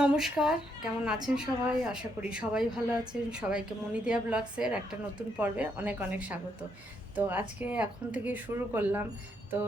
নমস্কার, কেমন আছেন সবাই? আশা করি সবাই ভালো আছেন। সবাইকে মনিদিয়া ব্লগসের একটা নতুন পর্বে অনেক অনেক স্বাগত। তো আজকে এখন থেকে শুরু করলাম। তো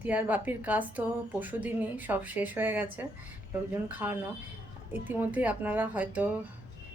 দিয়ার বাপির কাজ তো পরশু দিনই সব শেষ হয়ে গেছে, লোকজন খাওয়ানো। ইতিমধ্যেই আপনারা হয়তো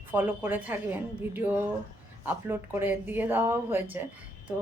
ফলো করে থাকবেন ভিডিও আপলোড করে দিয়ে দেওয়াও হয়েছে। তো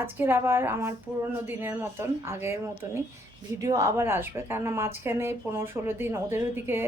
আজকের আবার আমার পুরনো দিনের মতন, আগের মতনই ভিডিও আবার আসবে। কেননা মাঝখানে পনেরো ষোলো দিন ওদের ওদিকে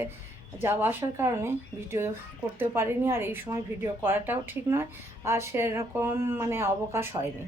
যাওয়া আসার কারণে ভিডিও করতেও পারিনি আর এই সময় ভিডিও করাটাও ঠিক নয় আর সেরকম মানে অবকাশ হয়নি।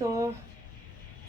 তো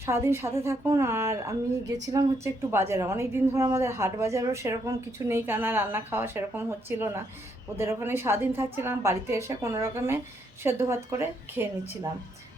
সারাদিন সাথে থাকুন আর আমি গেছিলাম হচ্ছে একটু বাজারে। অনেক দিন ধরে আমাদের হাট বাজারও সেরকম কিছু নেই কেন রান্না খাওয়া সেরকম হচ্ছিল না। ওদের ওখানে সারাদিন থাকছিলাম, বাড়িতে এসে কোনো রকমে সেদ্ধ ভাত করে খেয়ে নিচ্ছিলাম।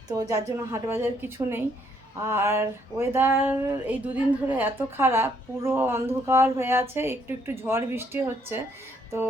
তো যার জন্য হাট বাজার কিছু নেই। আর ওয়েদার এই দুদিন ধরে এত খারাপ, পুরো অন্ধকার হয়ে আছে, একটু একটু ঝড় বৃষ্টি হচ্ছে। তো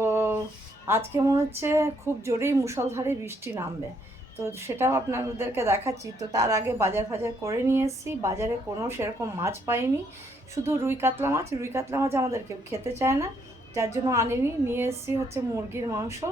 আজকে মনে হচ্ছে খুব জোরেই মুষলধারে বৃষ্টি নামবে। তো সেটাও আপনাদেরকে দেখাচ্ছি। তো তার আগে বাজার ফাজার করে নিয়ে এসেছি। বাজারে কোনো সেরকম মাছ পাইনি। শুধু রুই কাতলা মাছ। রুই কাতলা মাছ আমাদের কেউ খেতে চায় না। যার জন্য আনিনি। নিয়ে এসেছি হচ্ছে মুরগির মাংস।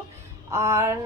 আর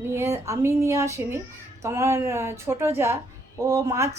নিয়ে, আমি নিয়ে আসিনি। তোমার ছোট যা, ও মাছ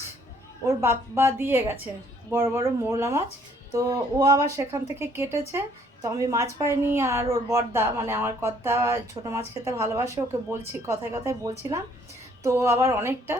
ওর বাবা দিয়ে গেছে, বড় বড় মোরলা মাছ। তো ও আবার সেখান থেকে কেটেছে। তো আমি মাছ পাইনি আর ওর বর্দা মানে আমার কর্তা ছোট মাছ খেতে ভালোবাসে, ওকে বলছি, কথায় কথায় বলছিলাম। তো আবার অনেকটা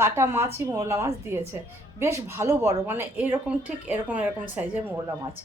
কাটা মাছই মোরলা মাছ দিয়েছে। বেশ ভালো বড় মানে এইরকম ঠিক এরকম এরকম সাইজের মোরলা মাছ।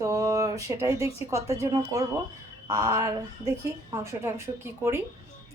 তো সেটাই দেখছি কর্তার জন্য করব। আর দেখি মাংস টাংস কী করি।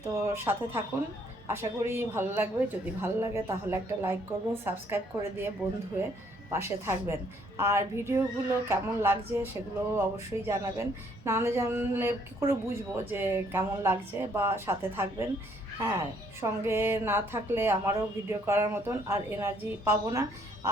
তো সাথে থাকুন। আশা করি ভালো লাগবে। যদি ভালো লাগে তাহলে একটা লাইক করবেন সাবস্ক্রাইব করে দিয়ে বন্ধু হয়ে পাশে থাকবেন। আর ভিডিওগুলো কেমন লাগছে সেগুলো অবশ্যই জানাবেন। না হলে জানলে কী করে বুঝব যে কেমন লাগছে বা সাথে থাকবেন? হ্যাঁ সঙ্গে না থাকলে আমারও ভিডিও করার মতন আর এনার্জি পাবো না।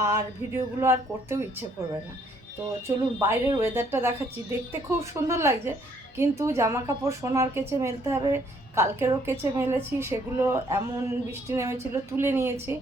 আর ভিডিওগুলো আর করতেও ইচ্ছে করবে না। তো চলুন বাইরের ওয়েদারটা দেখাচ্ছি। দেখতে খুব সুন্দর লাগছে, কিন্তু জামা কাপড় সোনার কেচে মেলতে হবে। কালকেরও কেচে মেলেছি, সেগুলো এমন বৃষ্টি নেমেছিল তুলে নিয়েছি।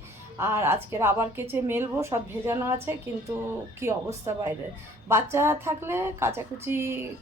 আর আজকের আবার কেচে মেলবো, সব ভেজানো আছে, কিন্তু কি অবস্থা বাইরে। বাচ্চা থাকলে কাচাকুচি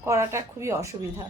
করাটা খুবই অসুবিধা।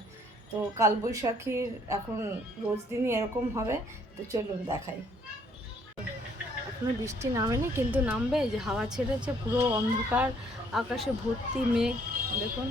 তো কালবৈশাখীর এখন রোজ দিনই এরকম হবে, তো চলুন দেখাই। এখনও বৃষ্টি নামেনি, কিন্তু নামবে যে হাওয়া ছেড়েছে, পুরো অন্ধকার, আকাশে ভর্তি মেঘ, দেখুন।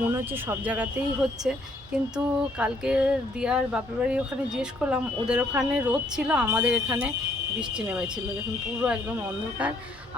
মনে হচ্ছে সব জায়গাতেই হচ্ছে। কিন্তু কালকে দিয়ার বাপের বাড়ি ওখানে জিজ্ঞেস করলাম, ওদের ওখানে রোদ ছিল, আমাদের এখানে বৃষ্টি নেমেছিল। দেখুন, পুরো একদম অন্ধকার।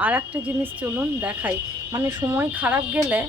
আর একটা জিনিস চলুন দেখাই মানে সময় খারাপ গেলে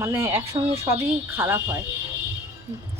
মানে একসঙ্গে সবই খারাপ হয়।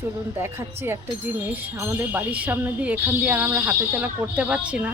চলুন দেখাচ্ছি একটা জিনিস, আমাদের বাড়ির সামনে দিয়ে এখান দিয়ে আর আমরা হাঁটাচলা করতে পারছি না।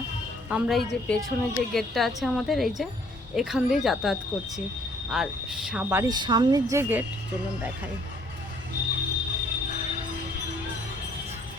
আমরা এই যে পেছনে যে গেটটা আছে আমাদের, এই যে এখান দিয়ে যাতায়াত করছি। আর বাড়ির সামনের যে গেট, চলুন দেখাই।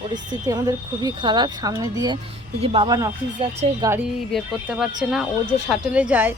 পরিস্থিতি আমাদের খুবই খারাপ। সামনে দিয়ে এই যে বাবান অফিস যাচ্ছে, গাড়ি বের করতে পারছে না। ও যে শাটেলে যায়,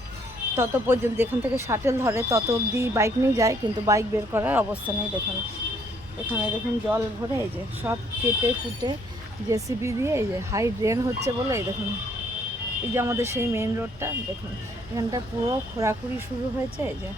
তত পর্যন্ত যেখান থেকে শাটেল ধরে, তত অবধি বাইক নিয়ে যায়, কিন্তু বাইক বের করার অবস্থা নেই দেখুন। এখানে দেখুন জল ভরে, এই যে সব কেটে কুটে জেসিবি দিয়ে এই যে হাই ড্রেন হচ্ছে বলে, এই দেখুন। এই যে আমাদের সেই মেন রোডটা দেখুন। এখানটা পুরো খোঁড়াখুড়ি শুরু হয়েছে, এই যে।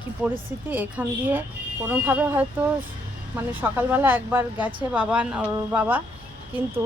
কি পরিস্থিতি? এখান দিয়ে কোনোভাবে হয়তো মানে সকালবেলা একবার গেছে বাবান ওর বাবা, কিন্তু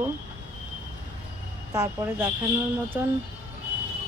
তারপরে দেখানোর মতন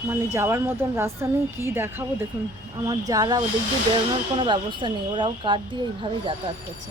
মানে যাওয়ার মতন রাস্তা নেই, কী দেখাবো দেখুন। আমার যারা ওদের দিয়ে বেরোনোর কোনো ব্যবস্থা নেই, ওরাও কাঠ দিয়ে এইভাবে যাতায়াত করছে।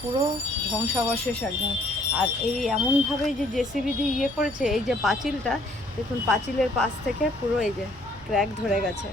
পুরো ধ্বংসাবশেষ একদম। আর এই এমনভাবে যে জেসিবি দিয়ে ইয়ে করেছে, এই যে পাঁচিলটা, দেখুন পাঁচিলের পাশ থেকে পুরো এই যে ক্র্যাক ধরে গেছে।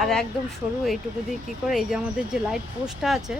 আর একদম সরু, এইটুকু দিয়ে কী করে, এই যে আমাদের যে লাইট পোস্টটা আছে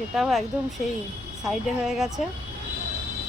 সেটাও একদম সেই সাইডে হয়ে গেছে।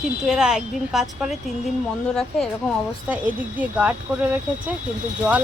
কিন্তু এরা একদিন কাজ করে, তিন দিন বন্ধ রাখে। এরকম অবস্থা এদিক দিয়ে গার্ড করে রেখেছে, কিন্তু জল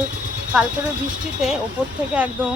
কালকেরও বৃষ্টিতে ওপর থেকে একদম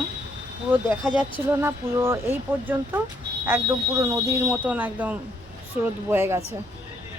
পুরো দেখা যাচ্ছিল না, পুরো এই পর্যন্ত একদম পুরো নদীর মতন একদম স্রোত বয়ে গেছে।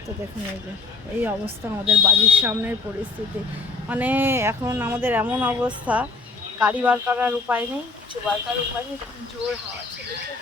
তো দেখুন এই যে, এই অবস্থা আমাদের বাড়ির সামনের পরিস্থিতি। মানে এখন আমাদের এমন অবস্থা, গাড়ি বার করার উপায় নেই, কিছু বার করার উপায় নেই জোর হাওয়া ছেড়েছে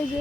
এই যে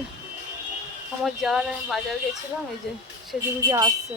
আমার যাওয়ার আমি বাজার গেছিলাম, এই যে সেজে গুজে আসছে।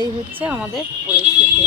এই হচ্ছে আমাদের পরিস্থিতি।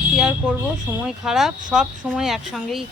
কী আর করব? সময় খারাপ, সব সময় একসঙ্গেই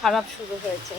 খারাপ শুরু হয়েছে।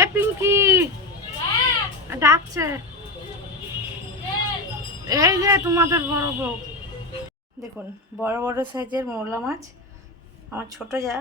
এ ডাকছে। এই যে তোমাদের বড় বউ। দেখুন বড় বড় সাইজের মোরলা মাছ আমার ছোট যা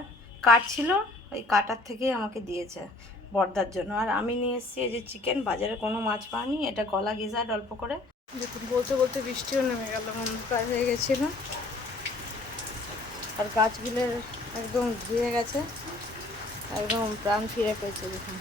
কাটছিল ওই কাটার থেকেই আমাকে দিয়েছে বর্দার জন্য। আর আমি নিয়ে এসেছি এই যে চিকেন বাজারে কোনো মাছ পাইনি এটা গলা গিজার অল্প করে। দেখুন বলতে বলতে বৃষ্টিও নেমে গেল মন প্রায় হয়ে গেছিল। আর গাছগুলো একদম ধুয়ে গেছে একদম প্রাণ ফিরে পেয়েছে দেখুন।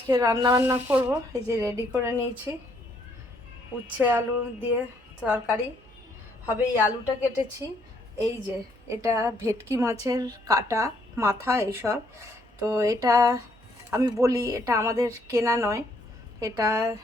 আজকে রান্না বান্না করব। এই যে রেডি করে নিয়েছি। উচ্ছে আলু দিয়ে তরকারি। হবে এই আলুটা কেটেছি। এই যে, এটা ভেটকি মাছের কাটা, মাথা এসব। তো এটা আমি বলি, এটা আমাদের কেনা নয়। এটা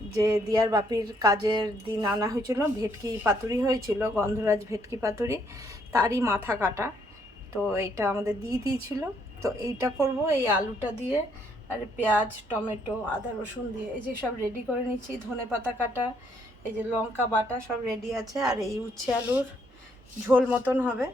যে দিয়ার বাপির কাজের দিন আনা হয়েছিল, ভেটকি পাতুরি হয়েছিল, গন্ধরাজ ভেটকি পাতুরি, তারই মাথা কাটা। তো এইটা আমাদের দিয়ে দিয়েছিল। তো এইটা করব, এই আলুটা দিয়ে আর পেঁয়াজ, টমেটো, আদা, রসুন দিয়ে এই যে সব রেডি করে নিচ্ছি। ধনে পাতা কাটা, এই যে লঙ্কা বাটা সব রেডি আছে। আর এই উচ্ছে আলুর ঝোল মতন হবে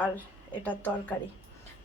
আর এটার তরকারি।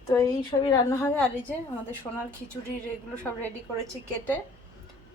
তো এই সবই রান্না হবে। আর এই যে আমাদের সোনার খিচুড়ির এগুলো সব রেডি করেছি কেটে।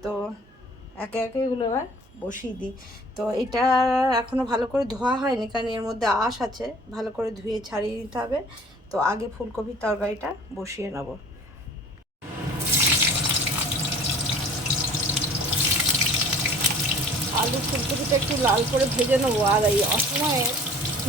তো একে একে এগুলো এবার বসিয়ে দিই। তো এটা এখনও ভালো করে ধোয়া হয়নি কারণ এর মধ্যে আঁশ আছে। ভালো করে ধুয়ে ছাড়িয়ে নিতে হবে। তো আগে ফুলকপির তরকারিটা বসিয়ে নেব। আলু ফুলকপিটা একটু লাল করে ভেজে নেব। আর এই অসময়ে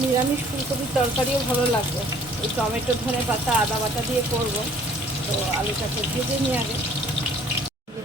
নিরামিষ ফুলকপির তরকারিও ভালো লাগবে। এই টমেটো, ধনে পাতা, আদা বাটা দিয়ে করব। তো আলুটাকে ভেজে নিয়ে আগে।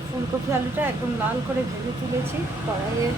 ফুলকপি আলুটা একদম লাল করে ভেজে তুলেছি। কড়াইয়ে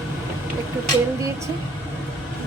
একটু তেল দিয়েছি।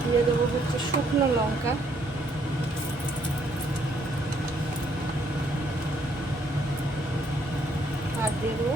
দিয়ে দেবো হচ্ছে শুকনো লঙ্কা। আর দেবো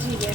জিরে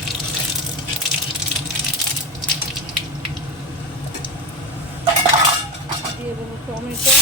দিয়ে দেবো টমেটো।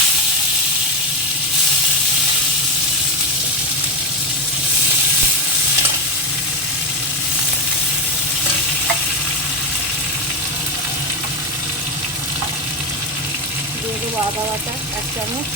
দিয়ে দেবো আদা বাটা, এক চামচ।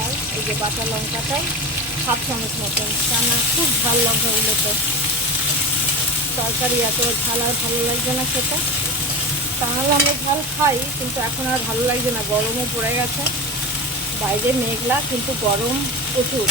আর এই যে বাটা লঙ্কাটাও হাফ চামচ মতন, কেননা খুব ঝাল লঙ্কাগুলো তো তরকারি এত ঝাল আর ভালো লাগবে না সেটা তাহলে আমরা ঝাল খাই, কিন্তু এখন আর ভালো লাগছে না, গরমও পড়ে গেছে। বাইরে মেঘলা, কিন্তু গরম প্রচুর।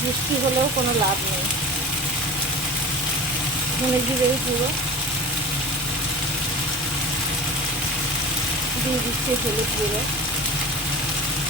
বৃষ্টি হলেও কোনো লাভ নেই। ধনে জিরে পুরো দিয়ে দিচ্ছি হলুদ গুঁড়ো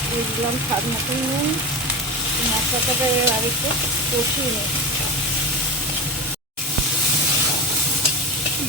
দিয়ে দিলাম স্বাদ মতন নুন মশলাটাকে আর একটু কষিয়ে নিই।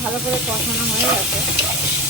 ভালো করে কষানো হয়ে গেছে।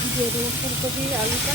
ফুলকপি, আলুটা।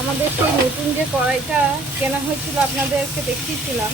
আমাদের সেই নতুন যে কড়াইটা কেনা হয়েছিল, আপনাদেরকে দেখিয়েছিলাম।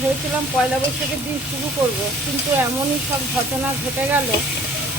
ভেবেছিলাম পয়লা বৈশাখের দিন শুরু করব, কিন্তু এমনই সব ঘটনা ঘটে গেল,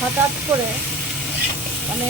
হঠাৎ করে। মানে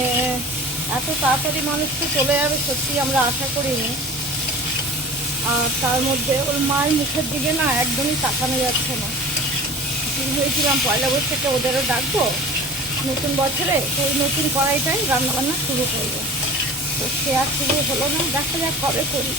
এত তাড়াতাড়ি মানুষ তো চলে যাবে সত্যি আমরা আশা করিনি। আর তার মধ্যে ওর মায়ের মুখের দিকে না একদমই তাকানো যাচ্ছে না। শুরু হয়েছিলাম পয়লা বৈশাখে ওদেরও ডাকবো। নতুন বছরে তো ওই নতুন কড়াইটাই রান্নাবান্না শুরু করব। তো সে আর শুরু হলো না, দেখা যাক কবে করি।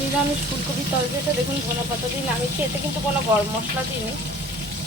নিরামিষ ফুলকপির তরকারিটা দেখুন, ধনে পাতা দিয়ে নামিয়েছি। এতে কিন্তু কোনো গরম মশলা দিইনি।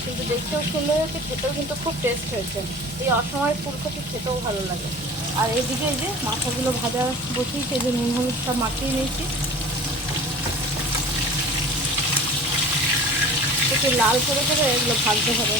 কিন্তু দেখতেও সুন্দর হয়েছে, খেতেও কিন্তু খুব টেস্ট হয়েছে। এই অসময় ফুলকপি খেতেও ভালো লাগে। আর এদিকে এই যে মাথাগুলো ভাজা বসিয়েছি যে নুন হলুদ সব মাখিয়ে নিয়েছি। একটু লাল করে করে এগুলো ভাজতে হবে।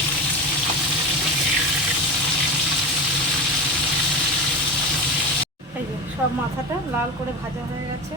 সব মাথাটা লাল করে ভাজা হয়ে গেছে।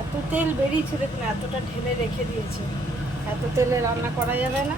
এত তেল বেরিয়েছে দেখুন, এতটা ঢেলে রেখে দিয়েছে। এত তেলে রান্না করা যাবে না।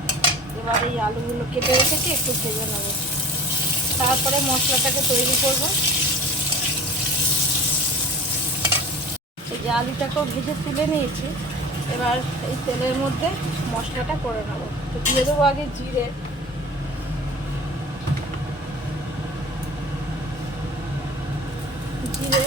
এবার এই আলুগুলো কেটে রেখেছি, একটু ভেজে নেব। তারপরে মশলাটাকে তৈরি করব। এই যে আলুটাকেও ভেজে তুলে নিয়েছি। এবার এই তেলের মধ্যে মশলাটা করে নেব। তো দিয়ে দেবো আগে জিরে। জিরে,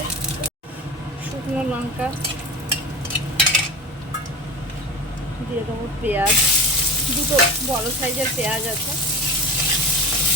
শুকনো লঙ্কা। দিয়ে দেবো পেঁয়াজ। দুটো বড় সাইজের পেঁয়াজ আছে।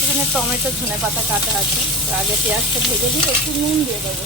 এখানে টমেটো ধনে পাতা কাটা আছে। তো আগে পেঁয়াজটা ভেজে দিয়ে একটু নুন দিয়ে দেবো।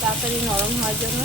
তাড়াতাড়ি নরম হওয়ার জন্য।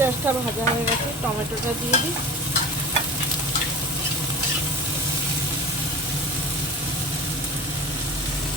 পেঁয়াজটা ভাজা হয়ে গেছে, টমেটোটা দিয়ে দিই।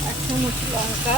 এক চামচ লঙ্কা,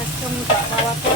এক চামচ আদা বাটা,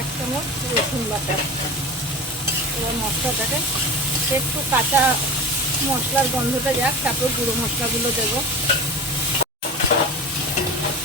এক চামচ রসুন বাটা। এবার মশলাটাকে একটু কাঁচা মশলার গন্ধটা যাক, তারপর গুঁড়ো মশলাগুলো দেবো।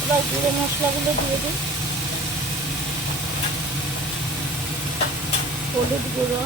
এবার গুঁড়ো মশলাগুলো দিয়ে দিই। হলুদ গুঁড়ো,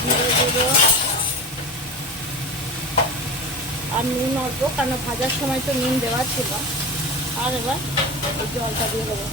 জিরে গুঁড়ো, আর নুন অল্প কারণ ভাজার সময় তো নুন দেওয়া ছিল। আর এবার জলটা দিয়ে দেবো।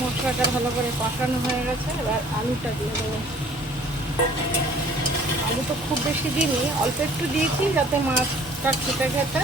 মশলাটা ভালো করে কষানো হয়ে গেছে, এবার আলুটা দিয়ে দেবো। আলু তো খুব বেশি দিইনি, অল্প একটু দিয়েছি যাতে মাছটা খেতে খেতে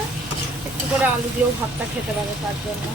একটু করে আলু দিয়েও ভাতটা খেতে পারে তার জন্য।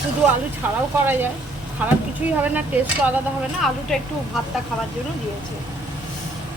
শুধু আলু ছাড়াও করা যায়। খারাপ কিছুই হবে না টেস্টও আলাদা হবে না। আলুটা একটু ভাতটা খাওয়ার জন্য দিয়েছে।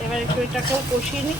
এবার একটু এটাকেও কষিয়ে নিই।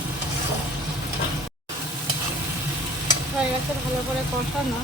হয়ে গেছে ভালো করে কষানো।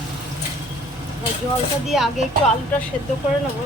এবার জলটা দিয়ে আগে একটু আলুটা সেদ্ধ করে নেব।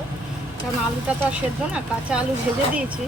কারণ আলুটা তো আর সেদ্ধ না, কাঁচা আলু ভেজে দিয়েছি।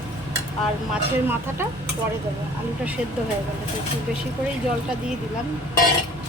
আর মাছের মাথাটা পরে দেবো। আলুটা সেদ্ধ হয়ে গেলে। একটু বেশি করেই জলটা দিয়ে দিলাম।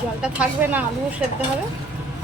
জলটা থাকবে না, আলুও সেদ্ধ হবে।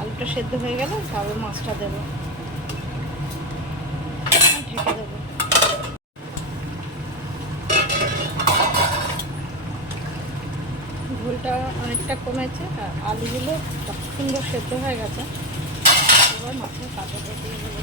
আলুটা সেদ্ধ হয়ে গেলে, তারপরে মাছটা দেবো। ঢেকে দেবো। ঝোলটা অনেকটা কমেছে, আর আলুগুলো সুন্দর সেদ্ধ হয়ে গেছে। এবার মাছের কাঁটাটা দিয়ে দেবো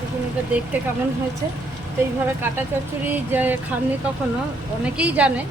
দেখুন এটা দেখতে কেমন হয়েছে? তো এইভাবে কাটা চচ্চড়ি, যে খাননি কখনো, অনেকেই জানে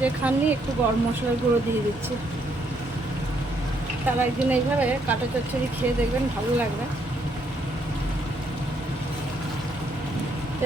যে খাননি একটু গরম মশলার গুঁড়ো দিয়ে দিচ্ছি। তারা একদিন এইভাবে কাটা চচ্চড়ি খেয়ে দেখবেন ভালো লাগবে।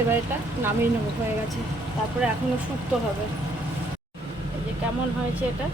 এবার এটা নামিয়ে নেব হয়ে গেছে। তারপরে এখনও শুক্ত হবে। এই যে কেমন হয়েছে এটা?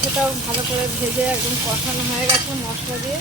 সেটাও ভালো করে ভেজে একদম কষানো হয়ে গেছে মশলা দিয়ে।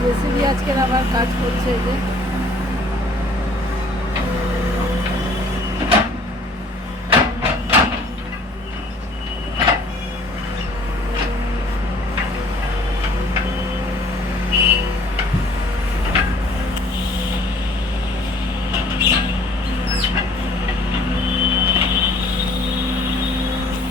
জেসিবি আজকের আবার কাজ করছে যে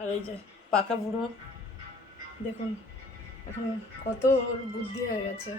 আর এই যে পাকা বুড়ো। দেখুন, এখন কত ওর বুদ্ধি হয়ে গেছে।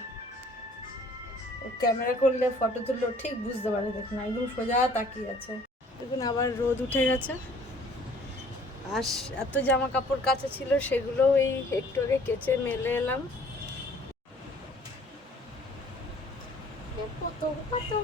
ও ক্যামেরা করলে ফটো তুললেও ঠিক বুঝতে পারে, দেখুন, একদম সোজা তাকিয়ে আছে। দেখুন, আবার রোদ উঠে গেছে। আর এত জামা কাপড় কাছে ছিল সেগুলো এই একটু আগে কেচে মেলে এলাম। প্রথম প্রথম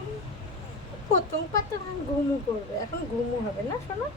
প্রথম প্রথম ঘুমু করবে। এখন ঘুমু হবে না, শোনো?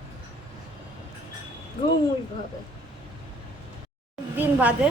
ঘুমুই হবে। দিন বাদে।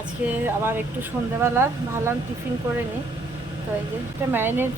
আজকে আবার একটু সন্ধেবেলা ভাবলাম টিফিন করে নিই। তো এই যে এটা ম্যারিনেট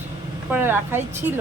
করে রাখাই ছিল।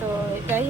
তো এটাই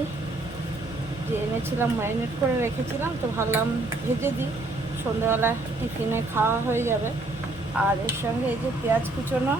যে এনেছিলাম, ম্যারিনেট করে রেখেছিলাম। তো ভাবলাম ভেজে দিই। সন্ধেবেলা টিফিনে খাওয়া হয়ে যাবে। আর এর সঙ্গে এই যে পেঁয়াজ কুচোনো,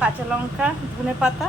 কাঁচা লঙ্কা, ধনে পাতা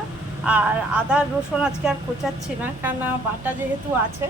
আর আদা, রসুন আজকে আর কোচাচ্ছি না। কেন বাটা যেহেতু আছে,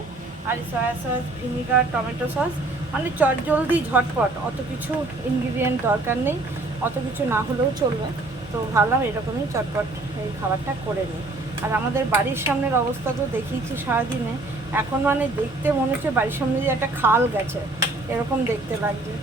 আর soya sauce vinegar tomato sauce মানে চট জলদি, ঝটপট। অত কিছু ইনগ্রিডিয়েন্ট দরকার নেই, অত কিছু না হলেও চলবে। তো ভাবলাম এরকমই চটপট এই খাবারটা করে নিই। আর আমাদের বাড়ির সামনের অবস্থা তো দেখিয়েছি সারাদিনে। এখন মানে দেখতে মনে হচ্ছে বাড়ির সামনে যে একটা খাল গেছে। এরকম দেখতে লাগছে।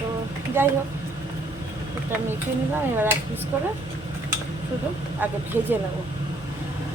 তো যাই হোক, এটা মেখে নিলাম, এবার এক পিস করে শুধু আগে ভেজে নেব।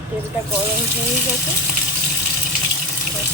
তেলটা গরম হয়ে গেছে।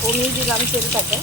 কমিয়ে দিলাম তেলটাকে।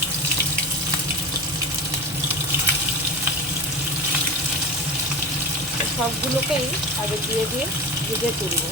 সবগুলোকেই আগে দিয়ে দিয়ে ভেজে তুলব।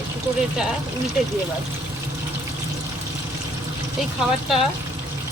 একটু করে এটা উল্টে দিয়ে এবার। এই খাবারটা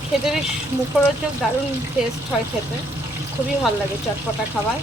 খেতে বেশ মুখরোচক, দারুণ টেস্ট হয় খেতে। খুবই ভালো লাগে চটপটা খাবার।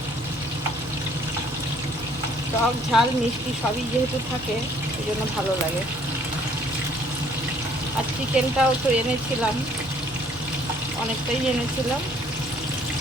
টক, ঝাল, মিষ্টি সবই যেহেতু থাকে, এই জন্য ভালো লাগে। আর চিকেনটাও তো এনেছিলাম, অনেকটাই এনেছিলাম।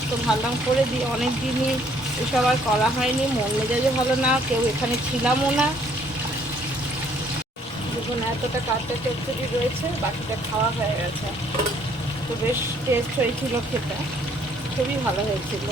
তো ভাবলাম করে দিই অনেক দিনই এসব আর করা হয়নি, মন মেজাজও ভালো না, কেউ এখানে ছিলামও না। দেখুন, এতটা কাঁচা চচ্চড়ি রয়েছে, বাকিটা খাওয়া হয়ে গেছে। তো বেশ টেস্ট হয়েছিল খেতে, খুবই ভালো হয়েছিল।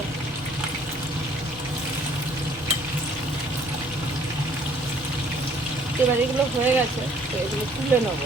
এবার এগুলো হয়ে গেছে, তো এগুলো তুলে নেব।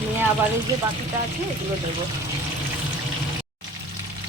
নিয়ে আবার এই যে বাকিটা আছে, এগুলো দেবো।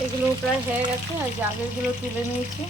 এগুলো প্রায় হয়ে গেছে, আর যে তুলে নিয়েছি।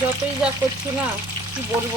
যতই যা করছি না, কি বলব?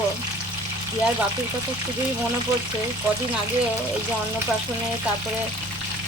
দিয়ার বাপির কথা শুধুই মনে পড়ছে। কদিন আগেও এই যে অন্নপ্রাশনে, তারপরে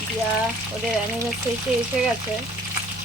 দিয়া ওদের অ্যানিভার্সারিতে এসে গেছে।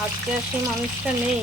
আজকে আর সেই মানুষটা নেই।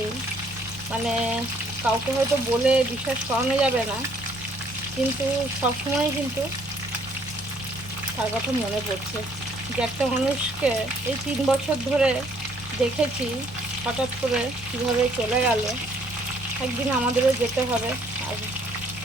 মানে কাউকে হয়তো বলে বিশ্বাস করানো যাবে না, কিন্তু সবসময় কিন্তু তার কথা মনে পড়ছে। যে একটা মানুষকে এই তিন বছর ধরে দেখেছি, হঠাৎ করে কীভাবে চলে গেল, একদিন আমাদেরও যেতে হবে, আর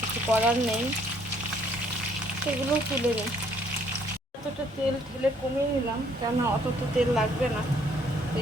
কিছু করার নেই সেগুলোও তুলে নিই। এতটা তেল ঠেলে কমিয়ে নিলাম কেননা অত তো তেল লাগবে না?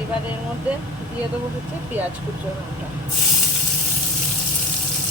এবার এর মধ্যে দিয়ে দেবো হচ্ছে পেঁয়াজ কুচোনোটা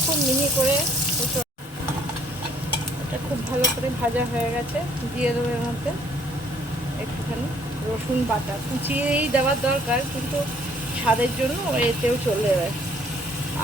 খুব মিহি করে কুচো এটা খুব ভালো করে ভাজা হয়ে গেছে, দিয়ে দেবো এর মধ্যে একটুখানি রসুন বাটা কুচিয়েই দেওয়ার দরকার, কিন্তু স্বাদের জন্য এতেও চলে যায়।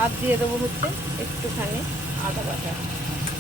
আর দিয়ে দেবো হচ্ছে একটুখানি আদা বাটা।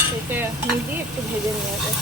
সেটা মিলিয়ে একটু ভেজে নিয়ে যাবে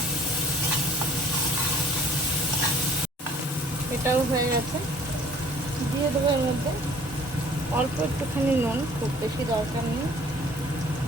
এটাও হয়ে গেছে। দিয়ে দেবো এর মধ্যে অল্প একটুখানি নুন, খুব বেশি দরকার নেই।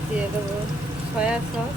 দিয়ে দেবো সয়া সস।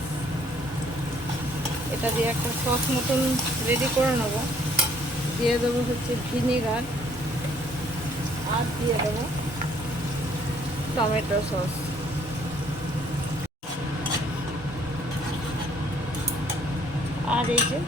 এটা দিয়ে একটা সস মতন রেডি করে নেব। দিয়ে দেবো হচ্ছে ভিনিগার আর দিয়ে দেবো টমেটো সস। আর এই যে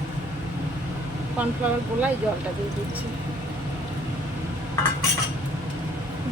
কর্নফ্লাওয়ার গোলায় জলটা দিয়ে দিচ্ছি।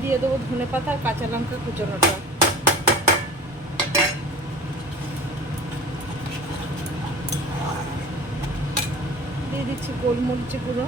দিয়ে দেবো ধনে পাতা আর কাঁচা লঙ্কা কুচোনোটা। দিয়ে দিচ্ছি গোলমরিচ গুঁড়ো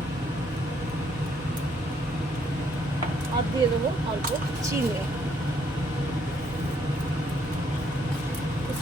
আর দিয়ে দেবো অল্প চিনি।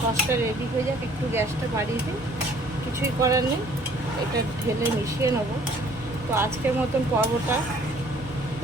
সসটা রেডি হয়ে যাক, একটু গ্যাসটা বাড়িয়ে দিই। কিছুই করার নেই, এটা ঢেলে মিশিয়ে নেব। তো আজকের মতন পর্বটা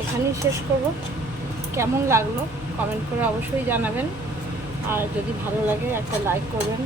এখানেই শেষ করব। কেমন লাগল কমেন্ট করে অবশ্যই জানাবেন। আর যদি ভালো লাগে একটা লাইক করবেন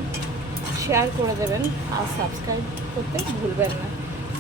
শেয়ার করে দেবেন। আর সাবস্ক্রাইব করতে ভুলবেন না।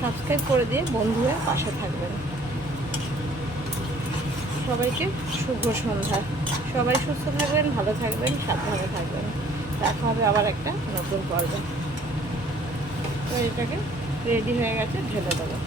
সাবস্ক্রাইব করে দিয়ে বন্ধুরা পাশে থাকবেন। সবাইকে শুভ সন্ধ্যা। সবাই সুস্থ থাকবেন, ভালো থাকবেন, সাবধানে থাকবেন। দেখা হবে আবার একটা নতুন পর্বে। তো এটাকে রেডি হয়ে গেছে, ঢেলে দেবো।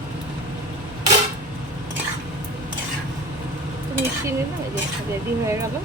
মিশিয়ে নিলাম এই যে রেডি হয়ে গেল।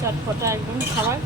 চটপটা একদম খাবার।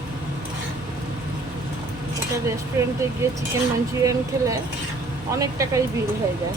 এটা রেস্টুরেন্টে গিয়ে চিকেন মাঞ্চুরিয়ান খেলে অনেক টাকাই বিল হয়ে যায়।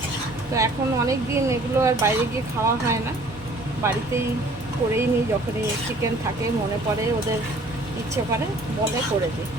তো এখন অনেক দিন এগুলো আর বাইরে গিয়ে খাওয়া হয় না। বাড়িতেই করেই নিই, যখনই চিকেন থাকে, মনে পড়ে, ওদের ইচ্ছে করে, বলে করে দিই।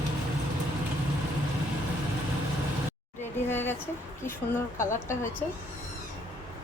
রেডি হয়ে গেছে? কি সুন্দর কালারটা হয়েছে?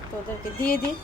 তো ওদেরকে দিয়ে দিই।